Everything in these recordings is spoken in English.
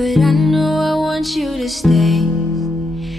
but I know I want you to stay.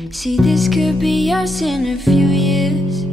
See, this could be us in a few years,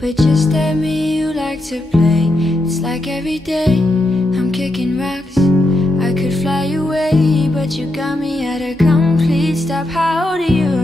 but just let me you like to play. It's like every day I'm kicking rocks. I could fly away, but you got me at a complete stop. How do you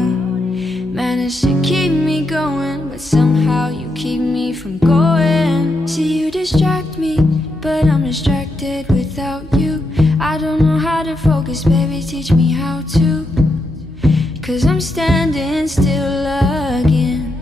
manage to keep me going, but somehow you keep me from going? See, you distract me, but I'm distracted to focus, baby, teach me how to. Cause I'm standing still again.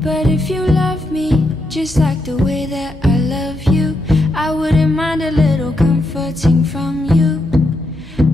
But if you love me just like the way that I love you, I wouldn't mind a little comforting from you.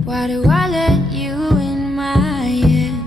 Why do I let you in my head?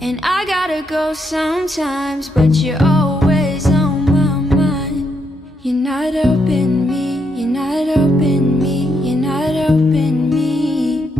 And I gotta go sometimes, but you're always. You're not helping me, you're not helping me, you're not helping me.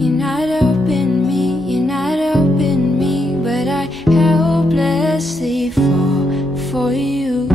You're not helping me, you're not helping me, but I helplessly fall for you.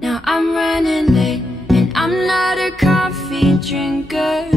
Now I'm running late, and I'm not a coffee drinker,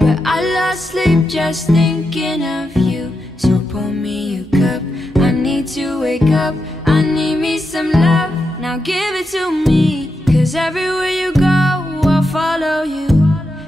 but I lost sleep just thinking of you. So pour me a cup, need to wake up, I need me some love. Now give it to me, cause everywhere you go, I'll follow you.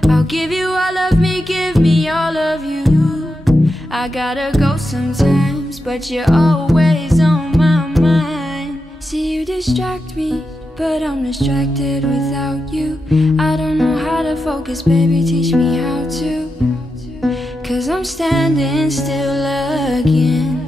I'll give you all of me, give me all of you. I gotta go sometimes, but you're always on my mind. See, you distract me, but I'm distracted without you. I don't know how to focus, baby, teach me how to. Cause I'm standing still again.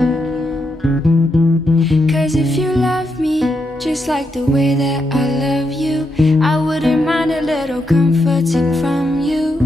The way that I love you, I wouldn't mind a little comforting from you.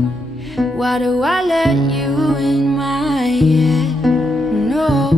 Why do I let you in my head? No.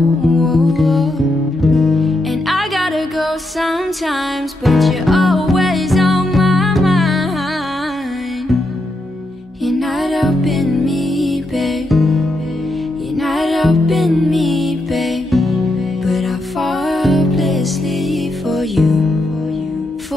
And I gotta go sometimes, but you're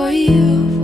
for you.